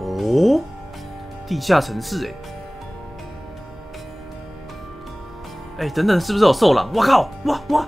哦，地下城市哎，哎，等等，是不是有兽狼？我靠，哇哇！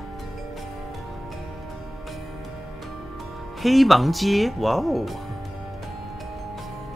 黑芒街，哇哦，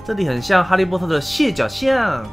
这里很像哈利波特的蟹脚巷。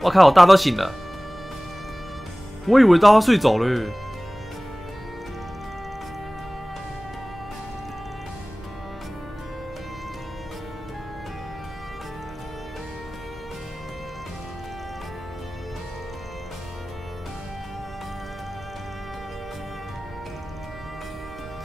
我靠，大家都醒了，我以为大家睡着了。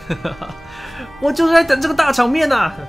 我就是在等这个大场面呐！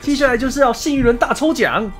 接下来就是要幸运人大抽奖。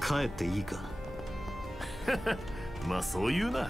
帰っていいか。まあそういうな。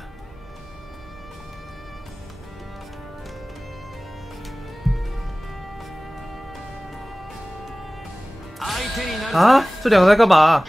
啊，这两个在干嘛？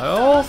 哎呦！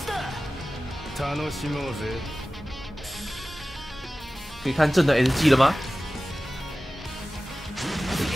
可以看正的 SG 了吗？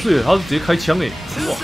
是，他是直接开枪哎！哇！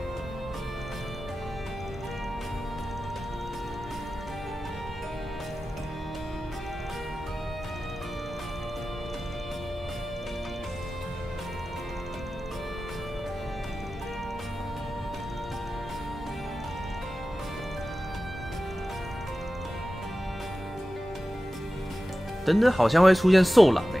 等等，好像会出现兽狼哎，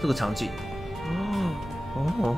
这个场景。哦哦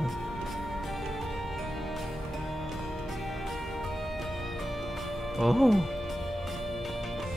哦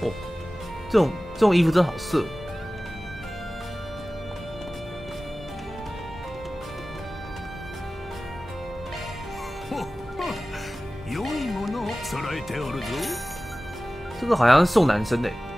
哦，这种这种衣服真好色。这个好像是送男生的。哦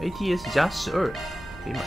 ，ATS 加十二，可以买。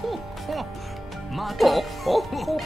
哦哦哦！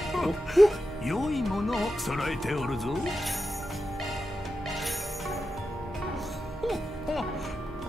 良いものを揃えておるぞ。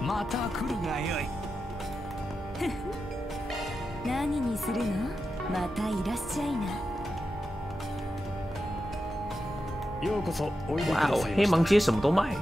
また来るがよい。何にするの？またいらっしゃいな。哇哦，黑芒街什么都卖。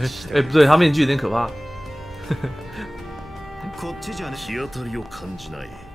哎，不对，他面具有点可怕。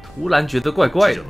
突然觉得怪怪的。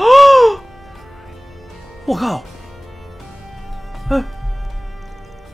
我靠！哎，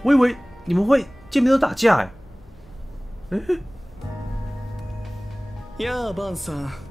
我以为你们会见面都打架哎。哎，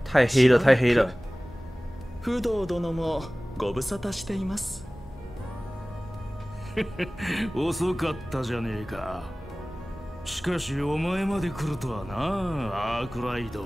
太黑了，太黑了。ご無沙汰しています 遅かったじゃねえか。しかしお前まで来るとはなアークライド。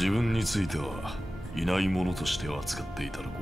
自分についてはいないものとして扱っていただこ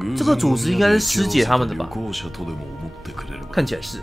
う。这个组织应该是师姐他们的吧。看起来是。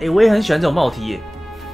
哎、我也很喜欢这种帽 T 耶，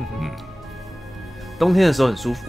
冬天的时候很舒服。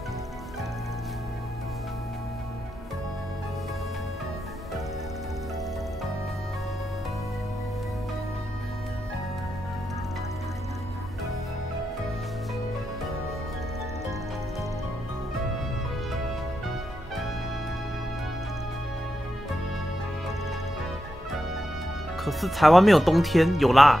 台湾没有冬天，有啦，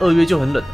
二月就很冷了，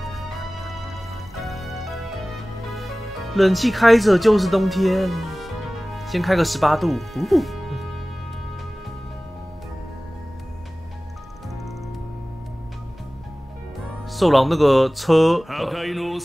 冷气开着就是冬天，先开个十八度，呜、兽狼那个车，破壊のお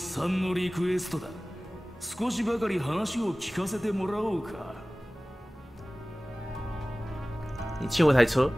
っ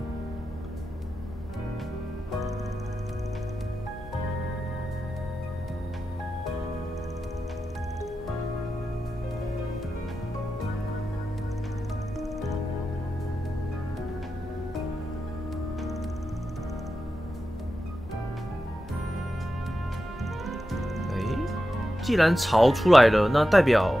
既然潮出来了，那代表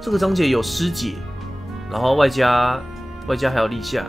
这个章节有师姐，然后外加外加还有立夏。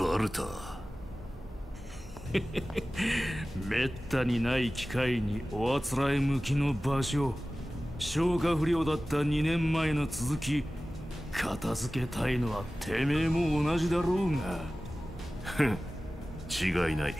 バルタ。めったにない機会におあつらえ向きの場所。消化不良だった2年前の続き片付けたいのはてめえも同じだろうが。違いない。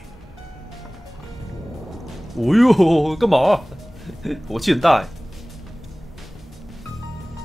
哦呦，干嘛？火气很大哎！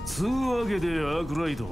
つうわけでアークライト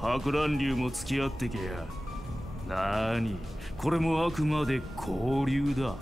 博覧流も付き合ってけやなーにこれもあくまで交流だ。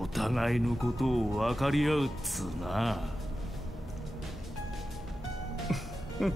お互いのことを分かり合うっつうな。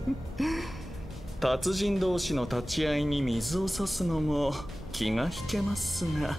達人同士の立ち合いに水を差すのも気が引けますが。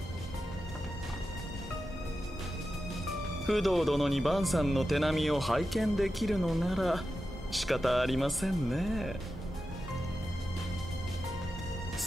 不動殿に万さんの手並みを拝見できるのなら仕方ありませんね。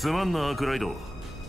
すまんなアークライド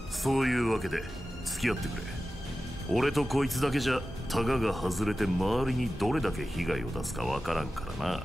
そういうわけで付き合ってくれ俺とこいつだけじゃタガが外れて周りにどれだけ被害を出すかわからんからな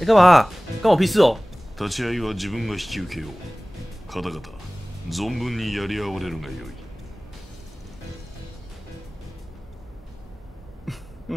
哎，干嘛？关我屁事哦！立ち会いは自分が引き受けよう。方々、存分にやり合われるがよい。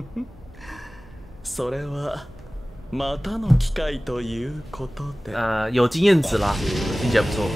それはまたの機会ということで啊、有经验值啦，听起来不错。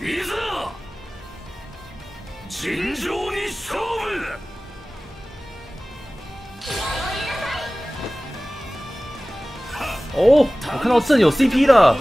いざ尋常に勝負哦，我看到正有 CP 了。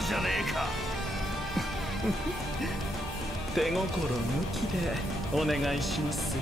手心抜きでお願いしますよ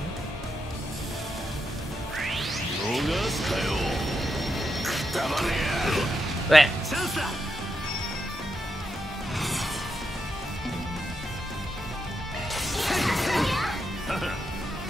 逃すかよくたばね哎，えチャンスだ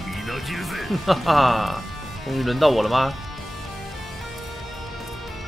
みなぎるぜ哈哈，终于轮到我了吗？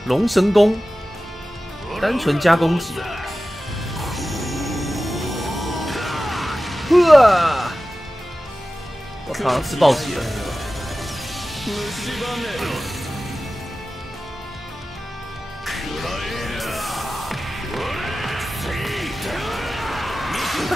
龙神功，单纯加攻击。呵，我操，吃暴击了。 蝕めろ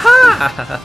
哈，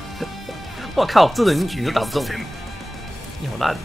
我靠，这人你都打不中，你好烂。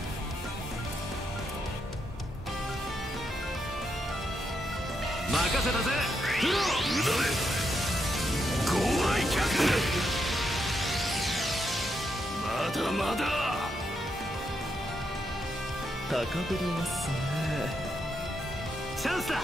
まだまだ高ぶりますね。チャンスだ。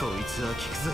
こいつは効くぜ。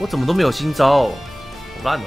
我怎么都没有新招，好烂哦！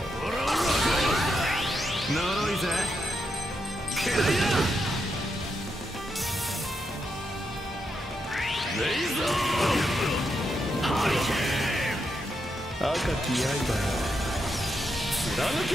赤き刃貫け。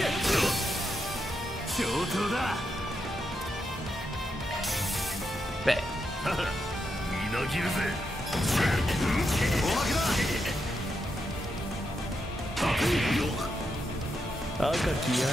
上等だみなぎるぜ。おまけだ。赤き刃。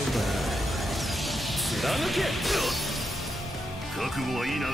貫け。覚悟はいいな。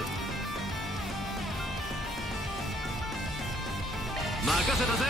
任せたぜ。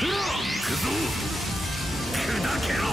行くぞ。砕けろ。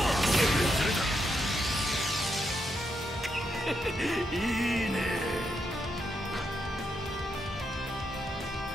いいね。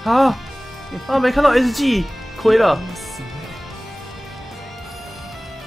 啊啊，没看到 SG，亏了，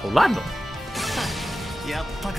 好烂哦！やったか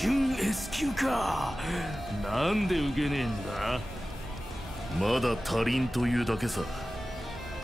準 S 級かなんで受けねえんだまだ足りんというだけさ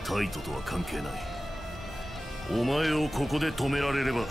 タイトとは関係ないお前をここで止められれば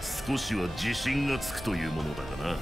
少しは自信がつくというものだがな。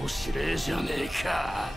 面白えじゃねえか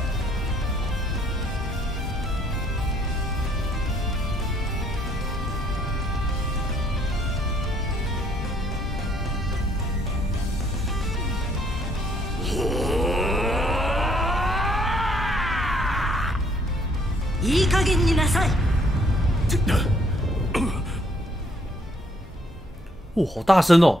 好大声哦！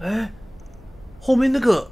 哎，后面那个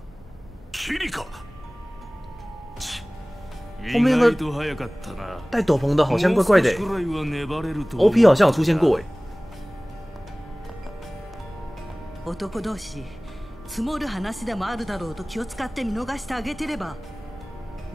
キリカ後面の意外と早かったな戴斗篷的好像怪怪的もう少しくらいは粘れると思う，OP 好像有出现过哎。男同士積もる話でもあるだろうと気を使って見逃してあげてれば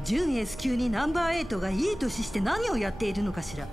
準 S 級にナンバー8がいい年して何をやっているのかしら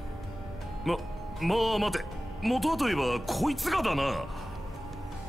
ままあ待て 元はといえばこいつがだな。あ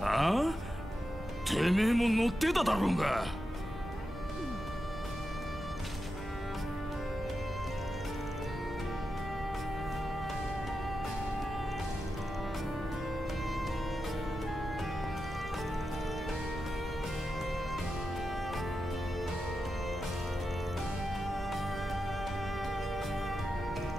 あ？てめえも乗ってただろうが。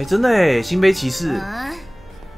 哎，真的哎，新杯骑士，あ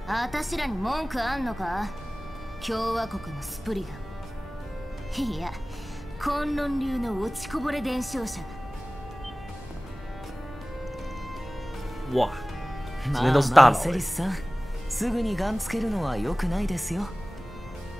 あ私らに文句あんのか共和国のスプリガンいや混乱流の落ちこぼれ伝承者哇，这ま边都是あまあ大佬哎。セリスさんすぐにガンつけるのは良くないですよ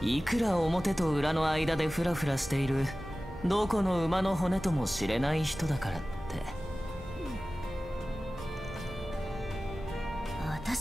いくら表と裏の間でフラフラしているどこの馬の骨とも知れない人だからって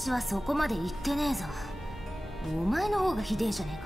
私はそこまで言ってねえぞ。お前の方がひでえじゃね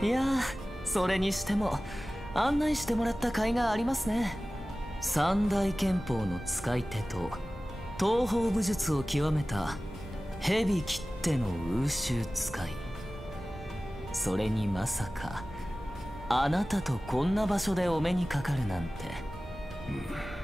えか。いやそれにしても案内してもらった甲斐がありますね。三大憲法の使い手と東方武術を極めた蛇切っての風習使い。それにまさかあなたとこんな場所でお目にかかるなんて。うん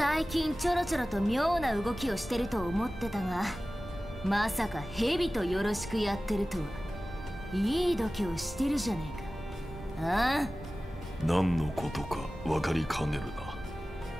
最近ちょろちょろと妙な動きをしてると思ってたがまさか蛇とよろしくやってるとは。いい度胸してるじゃねえか。ああ？何のことか分かりかねるな。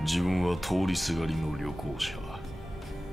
自分は通りすがりの旅行者。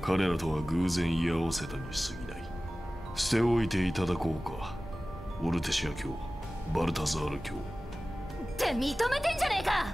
彼らとは偶然居合わせたに過ぎない。捨ておいていただこうか。オルテシア卿バルタザール卿って認めてんじゃねえか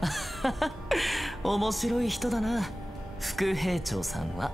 面白い人だな。副兵長さんは。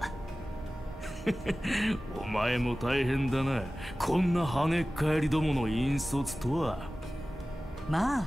お前も大変だな。こんな跳ねっ返りどもの引率とは。まあ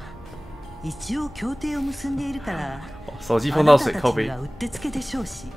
一応協定を結んでいるから手机あ碰到水，なたた靠背。うってつけでしょうし。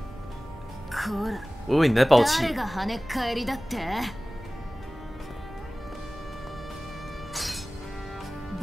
こら我以为你在爆气誰。が跳ねっ返りだって？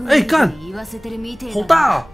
哎干言わせてるみてえ好大啊！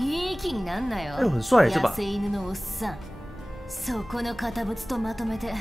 いい気になんなよ。哎呦很帅这把野生犬のおっさん。そこの堅物とまとめて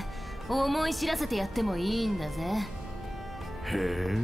思い知らせてやってもいいんだぜ。へえ。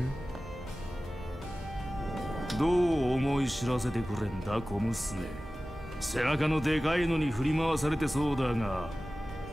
どう思い知らせてくれんだ小娘。背中のでかいのに振り回されてそうだが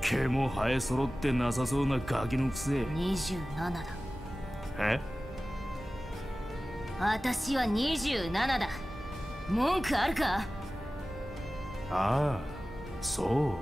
毛も生え揃ってなさそうなガキのくせ27だ。え？私は27だ文句あるか？ああそ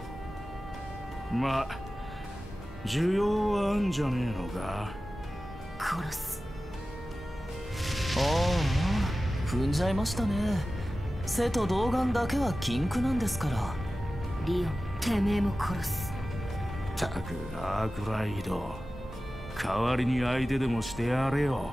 う。まあ需要はあんじゃねえのか？殺す。ああ踏んじゃいましたね。背と童顔だけは禁句なんですから。リオンてめえも殺す。たくアークライド。代わりに相手でもしてやれよ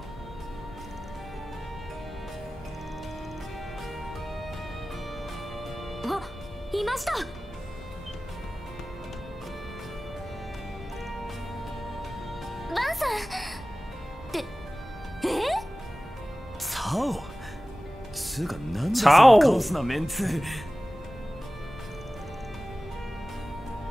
うかなんだそサオカオスなメンツ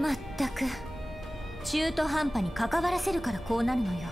まったく中途半端に関わらせるからこうなるのよ。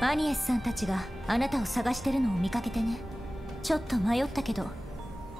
アニエスさんたちがあなたを探してるのを見かけてね。ちょっと迷ったけど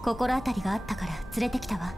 心当たりがあったから連れてきたわ。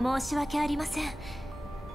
申し訳ありません。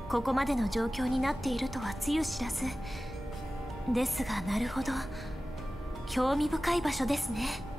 ここまでの状況になっているとはつゆ知らず。ですがなるほど。興味深い場所ですね。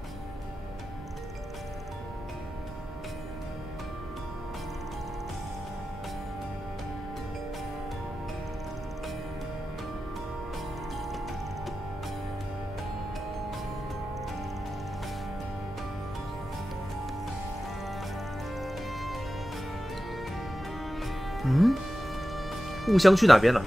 互相去哪边了、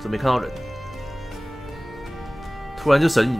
怎么没看到人？突然就神隐。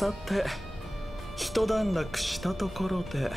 さて一段落したところで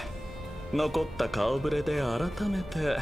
残った顔ぶれで改めて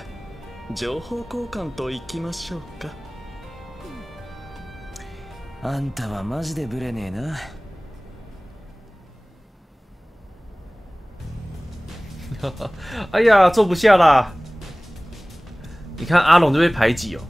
情報交換といきましょうかあんたはマジでブレねえな 哎呀，坐不下啦！你看阿龙就被排挤哦。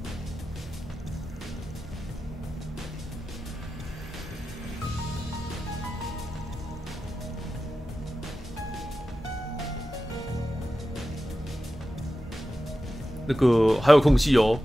那个还有空隙哦。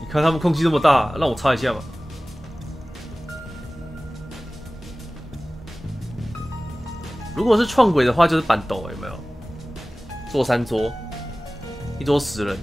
你看他们空隙这么大，让我擦一下吧。如果是创鬼的话，就是板斗，有没有？坐三桌，一桌十人，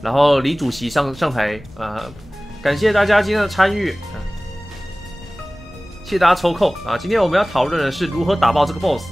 然后李主席上上台啊、感谢大家今天的参与，啊谢谢大家抽空啊！今天我们要讨论的是如何打爆这个 BOSS。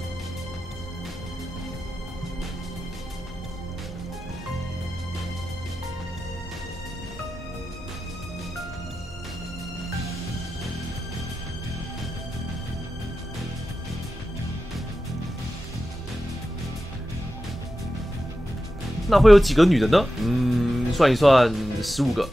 那会有几个女的呢？嗯，算一算，十五个，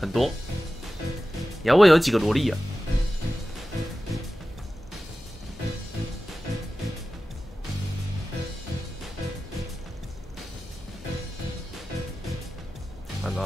很多。你要问有几个萝莉啊？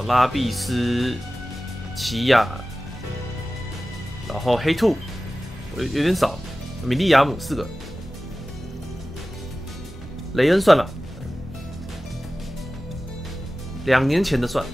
拉比斯、奇亚，然后黑兔，有有点少，米利亚姆四个，雷恩算了。两年前的算，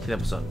现在不算了。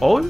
哦，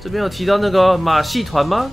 这边有提到那个马戏团吗？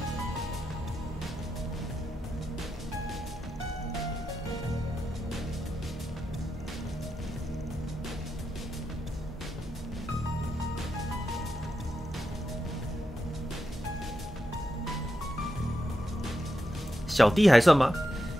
小弟还算吗？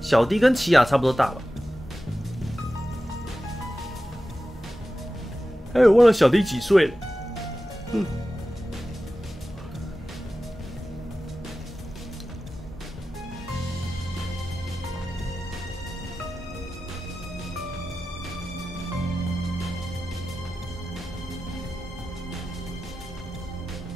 小弟跟琪雅差不多大吧。哎，我忘了小弟几岁了。嗯。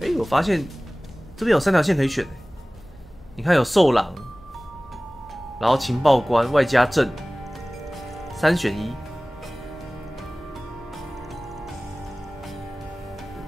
哎，我发现这边有三条线可以选。你看，有兽狼，然后情报官，外加正，三选一。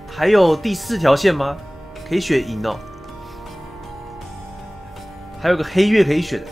还有第四条线吗？可以选银哦。还有个黑月可以选。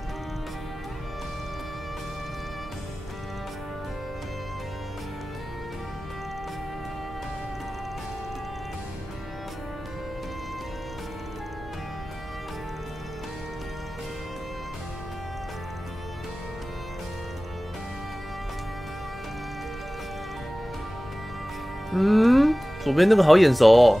嗯，左边那个好眼熟哦，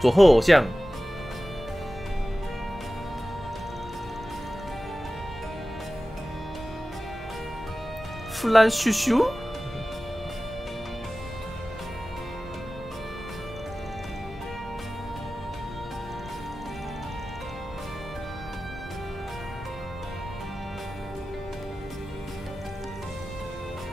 左后偶像。弗兰叔叔，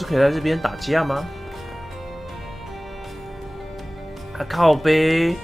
是可以在这边打架吗？啊靠呗！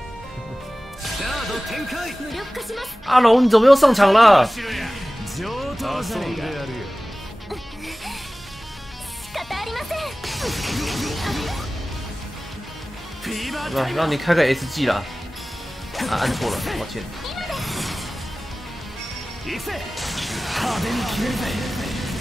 阿龙，你怎么又上场了？不，让你开个 SG 啦！啊，按错了，抱歉。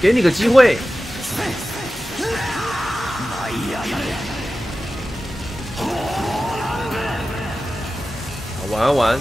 给你个机会。晚安晚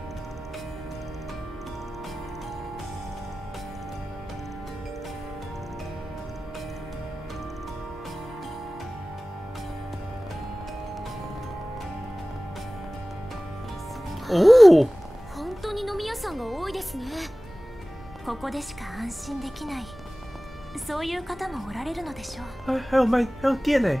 そういう方もおられるのでしょう。还还有卖还有店呢い。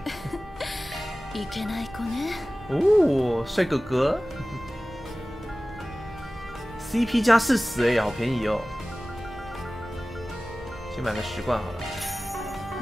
けない子ね。哦帅哥哥 CP 加四十哎好便宜哦先买个十罐好了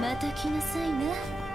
また来なさいな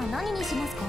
は何にしますか？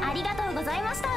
ありがとうございました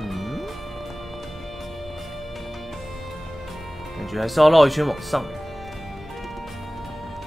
嗯，感觉还是要绕一圈往上哎。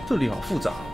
这里好复杂。だ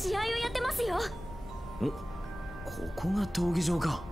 試合をやってますよ。ここが闘技場か。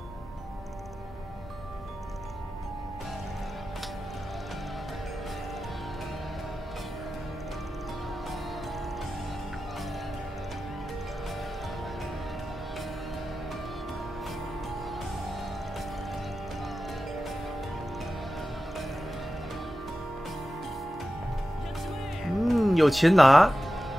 嗯，有钱拿，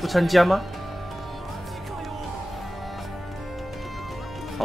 不参加吗？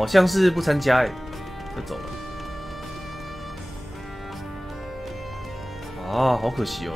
像是不参加哎，就走了。啊，好可惜哦。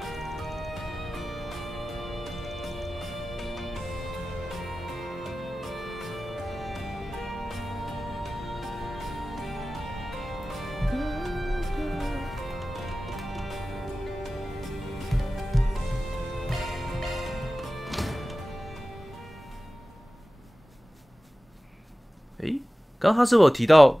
然后他是否提到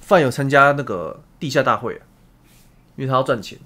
范有参加那个地下大会？因为他要赚钱。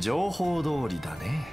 情報通りだね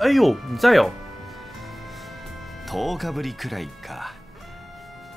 哎呦，你在哦！10日ぶりくらいか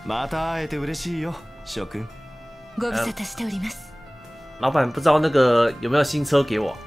また会えて嬉しいよ諸君ご無沙汰しております老板不知道那个有没有新车给我？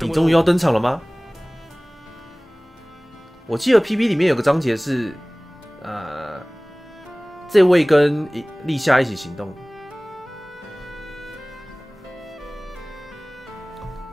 你终于要登场了吗？我记得 PB 里面有个章节是，呃，这位跟立夏一起行动，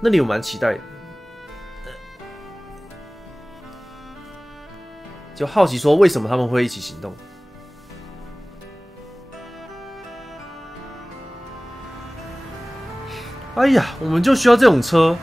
那里我蛮期待的，就好奇说为什么他们会一起行动。哎呀，我们就需要这种车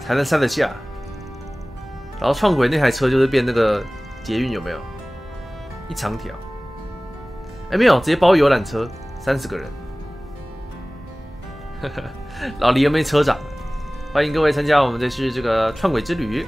才能塞得下。然后创轨那台车就是变那个捷运有没有？一长条。哎，没有，直接包游览车，三十个人。老黎又没车长，欢迎各位参加我们这次这个创轨之旅。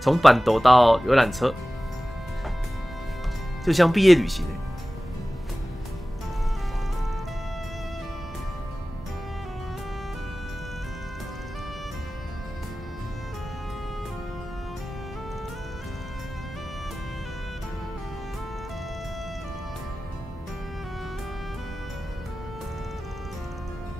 从板斗到游览车，就像毕业旅行、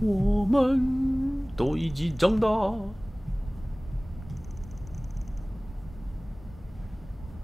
我们都已经长大。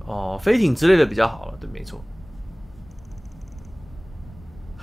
哦，飞艇之类的比较好了，对，没错。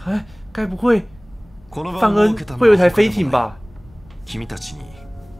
哎，该不会范恩会有一台飞艇吧？君たちに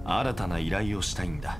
新たな依頼をしたいんだ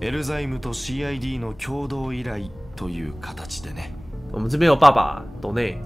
エルザイムと CID の共同依頼という形でね我们这边有爸爸斗内。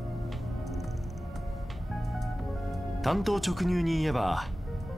担当直入に言えば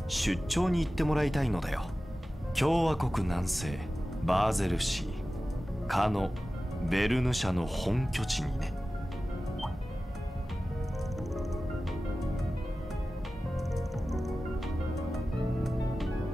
出張に行ってもらいたいのだよ。共和国南西バーゼル市かのベルヌ社の本拠地にね。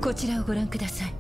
こちらをご覧ください。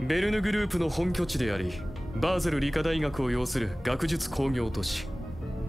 ベルヌグループの本拠地でありバーゼル理科大学を擁する学術工業都市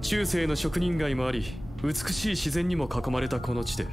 中世の職人街もあり美しい自然にも囲まれたこの地で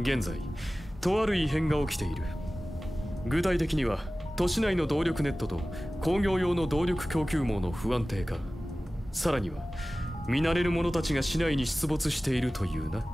現在とある異変が起きている。具体的には都市内の動力ネットと工業用の動力供給網の不安定化。さらには見慣れる者たちが市内に出没しているというな。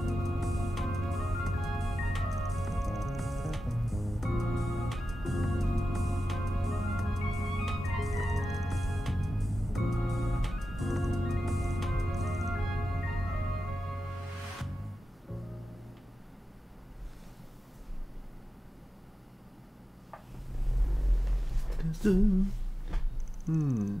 嗯，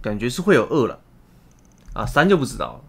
感觉是会有二了，啊，三就不知道了。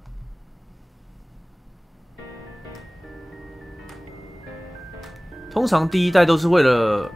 通常第一代都是为了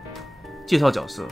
介绍角色。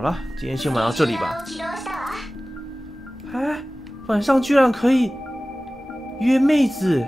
好了，今天先玩到这里吧。哎，晚上居然可以约妹子，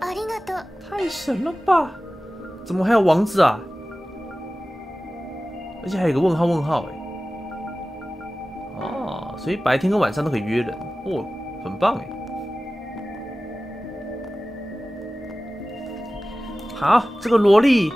ありがとう太神了吧！怎么还有王子啊？而且还有一个问号问号哎。哦，所以白天跟晚上都可以约人哦，很棒哎。好，这个萝莉，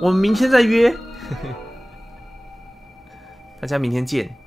我们明天再约。 大家明天见。